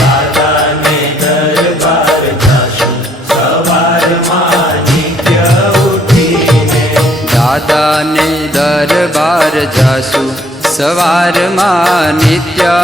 દાદાને દરબાર જાશું સવારમાં નિત્ય ઉઠીને દાદાને દરબાર જાશું સવારમાં નિત્ય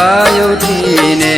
ઉઠીને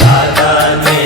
દાદાને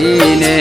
ઉઠીને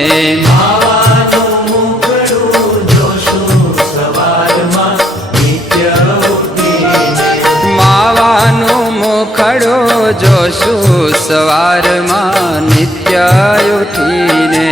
માવાનું મુખડો જોશું સવારમાં નિત્ય ઉઠીને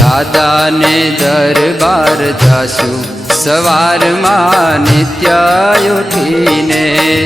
દાદાને દરબાર જાશું. સવારમાં નિત્ય ઉઠીને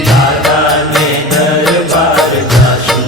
દાદાને દરબાર જાશું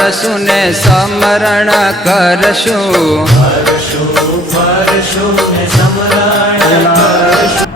હરશું સમરણ કરશું? ફરશું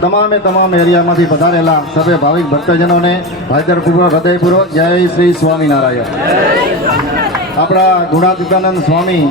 તમામે તમામ એરિયામાંથી પધારેલા સર્વે ભાવિક ભક્તજનોને ભાઈદરપૂર્વક, હૃદયપૂર્વક જય શ્રી સ્વામિનારાયણ. આપણા ગુણાતીતાનંદ સ્વામી,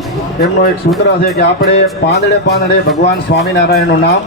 એમનું એક સૂત્ર છે કે આપણે પાંદડે પાંદડે ભગવાન સ્વામિનારાયણનું નામ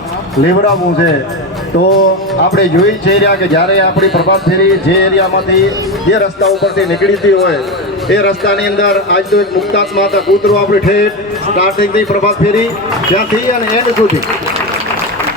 લેવડાવવું છે. તો આપણે જોઈ છે રહ્યા કે જ્યારે આપણી પ્રભાત ફેરી જે એરિયામાંથી જે રસ્તા ઉપરથી નીકળીતી હોય, એ રસ્તાની અંદર આજ તો એક મુક્તાત્મા હતા, કૂતરો આપણે ઠેઠ સ્ટાર્ટિંગથી પ્રભાત ફેરી, ત્યાંથી અને એન્ડ સુધી.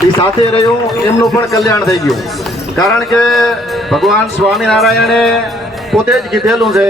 એ સાથે રહ્યું, એમનું પણ કલ્યાણ થઈ ગયું. કારણ કે ભગવાન સ્વામિનારાયણે પોતે જ કીધેલું છે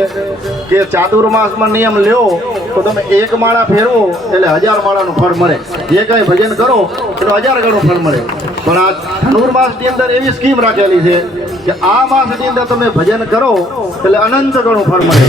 કે ચાતુર્માસમાં નિયમ લ્યો, તો તમે એક માળા ફેરવો, એટલે હજાર માળાનું ફળ મળે. જે કંઈ ભજન કરો, એટલે હજાર ગણું ફળ મળે. પણ આ ધનુર્માસની અંદર એવી સ્કીમ રાખેલી છે કે આ માસની અંદર તમે ભજન કરો, એટલે અનંત ગણું ફળ મળે.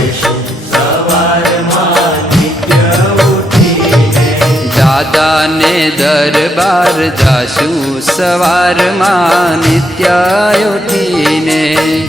દાદાને દરબાર જાશું સવારમાં નિત્ય ઉઠીને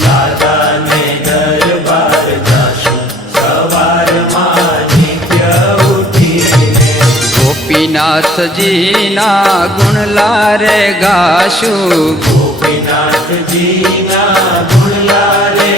દાદાને દરબાર જાશું સવારમાં નિત્ય ઉઠીને ગોપીનાથજીના ગુણ લારે ગાશું. ગોપીનાથજીના ગુણલારે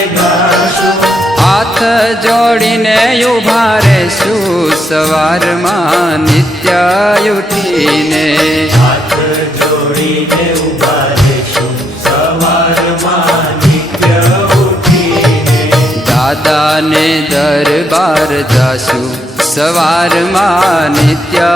હાથ જોડીને ઊભા રહેશું. સવારમાં નિત્ય ઉઠીને. હાથ જોડીને ઊભા રહેશું. સવારમાં નિત્ય ઉઠીને. દાદાને દરબાર જાશું. સવારમાં નિત્ય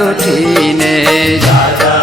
ઉઠીને. દાદાને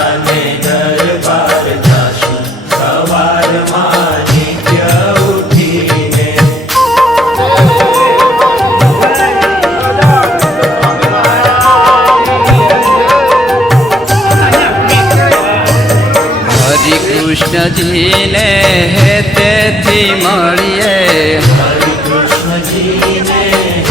કૃષ્ણજીને હેતેથી મળીએ.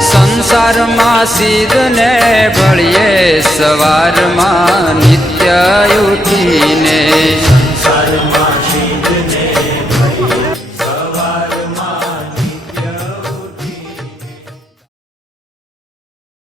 સંસારમાં સિદ્ધને ભળીએ. સવારમાં નિત્ય